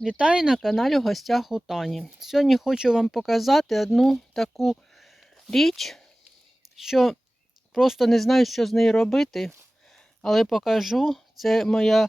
Вітаю на каналі в гостях у Тані. Сьогодні хочу вам показати одну таку річ, що просто не знаю, що з нею робити, але покажу. Це моя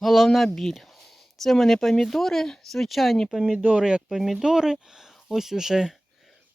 головна біль. Це в мене помідори, звичайні помідори, як помідори. Ось уже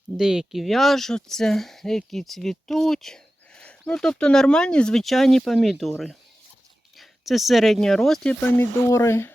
деякі в'яжуться, деякі цвітуть. Ну, тобто нормальні звичайні помідори. Це середньорослі помідори.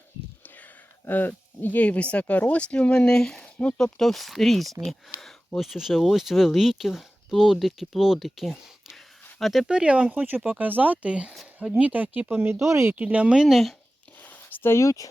Е, Є і високорослі у мене, ну тобто різні. Ось уже ось великі плодики, плодики. А тепер я вам хочу показати одні такі помідори, які для мене стають,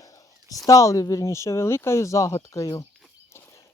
стали вірніше, великою загадкою.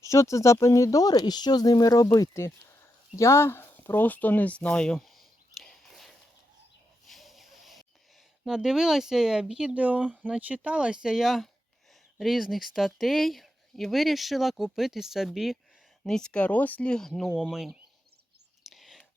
Що це за помідори і що з ними робити? Я просто не знаю. Надивилася я відео, начиталася я різних статей і вирішила купити собі низькорослі гноми.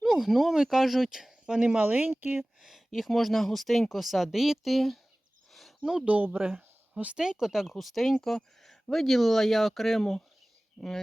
Ну, гноми кажуть, вони маленькі, їх можна густенько садити. Ну, добре, густенько, так густенько. Виділила я окрему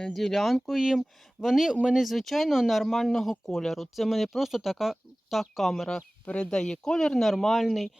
ділянку їм. Вони у мене звичайно нормального кольору. Це в мене просто така та камера передає. Колір нормальний,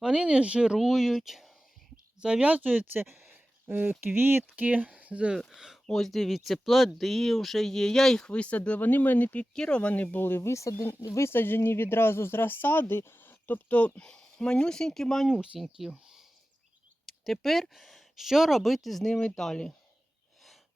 вони не жирують, зав'язуються квітки. Ось дивіться, плоди вже є. Я їх висадила. Вони в мене пікіровані були, висаджені відразу з розсади. Тобто манюсінькі-манюсінькі. Тепер що робити з ними далі?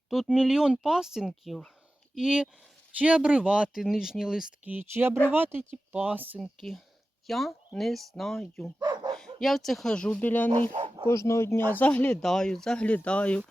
Тут мільйон пасинків, і чи обривати нижні листки, чи обривати ті пасинки. Я не знаю. Я в це хожу біля них кожного дня, заглядаю, заглядаю.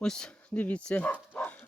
Ось, дивіться,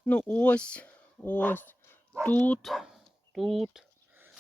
ну ось, ось, тут, тут,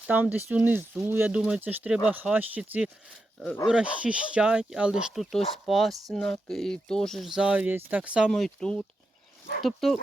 там десь унизу. Я думаю, це ж треба хащиці е, розчищати, але ж тут ось пасинок і теж зав'язь, так само і тут. Тобто,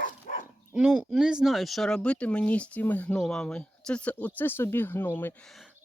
ну, не знаю, що робити мені з цими гномами. Це, це, оце собі гноми.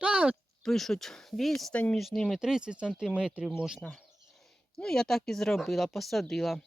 Та пишуть, відстань між ними 30 сантиметрів можна. Ну, я так і зробила, посадила.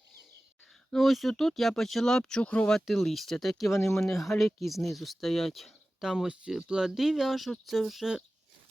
Ну, ось отут я почала обчухрувати листя. Такі вони в мене галяки знизу стоять. Там ось плоди в'яжуться вже.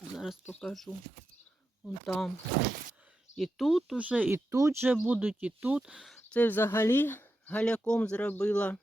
Зараз покажу. Вон там. І тут уже, і тут же будуть, і тут. Це взагалі галяком зробила.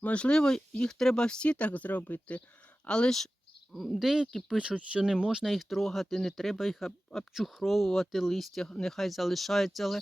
Можливо, їх треба всі так зробити, але ж деякі пишуть, що не можна їх трогати, не треба їх обчухровувати листя, нехай залишаються. Але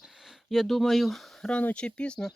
я думаю, рано чи пізно,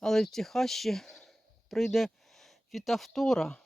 але в ці хащі прийде фітофтора.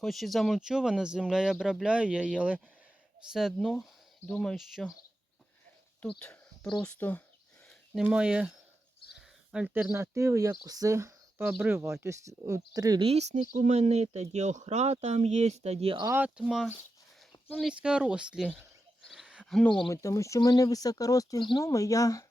Хоч і замульчована земля, я обробляю її, але все одно думаю, що тут просто немає альтернативи, як усе пообривати. Ось трилісник у мене, тоді охра там є, тоді атма. Ну, низькорослі гноми, тому що в мене високорослі гноми, я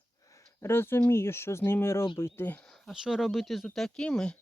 розумію, що з ними робити. А що робити з такими,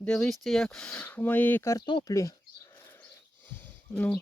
де листя, як у моєї картоплі? Ну,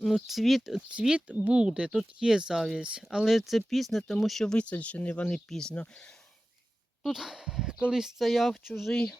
ну цвіт, цвіт буде, тут є зав'язь, але це пізно, тому що висаджені вони пізно. Тут колись стояв чужий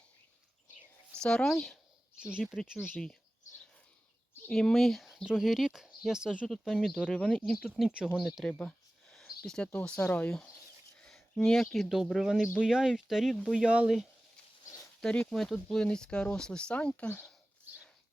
сарай, чужий при чужий. І ми другий рік я саджу тут помідори. Вони, їм тут нічого не треба після того сараю. Ніяких добрив. Вони буяють, торік буяли. Торік ми тут були низькорослі санька,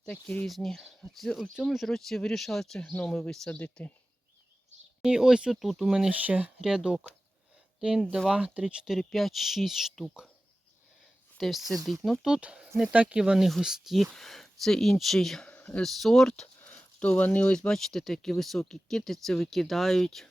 такі різні. У цьому ж році вирішила ці гноми висадити. І ось отут у мене ще рядок. Один, два, три, чотири, п'ять, шість штук. Теж сидить. Ну тут не такі вони густі. Це інший е, сорт. То вони, ось, бачите, такі високі китиці викидають.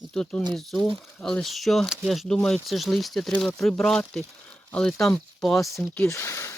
І тут унизу. Але що, я ж думаю, це ж листя треба прибрати. Але там пасинки.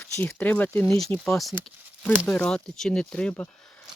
Чи їх треба ті нижні пасинки прибирати, чи не треба.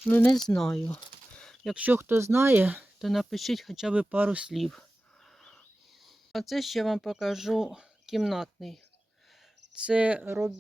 Ну, не знаю. Якщо хто знає, то напишіть хоча б пару слів. А це ще вам покажу кімнатний. Це роб...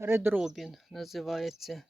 Robin називається.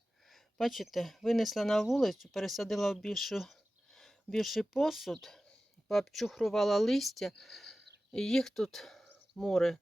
Бачите, винесла на вулицю, пересадила в більшу, більший посуд, пообчухрувала листя. І їх тут море.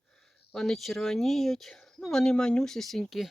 Вони червоніють, ну вони манюсісінькі,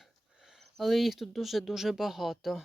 але їх тут дуже-дуже багато.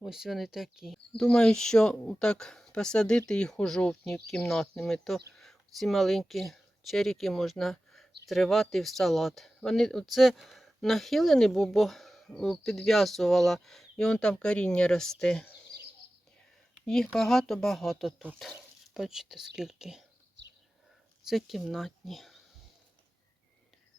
Ось вони такі. Думаю, що так посадити їх у жовтні кімнатними, то ці маленькі черіки можна тривати в салат. Вони оце нахилений був, бо підв'язувала, і он там коріння росте. Їх багато-багато тут. Бачите, скільки. Це кімнатні.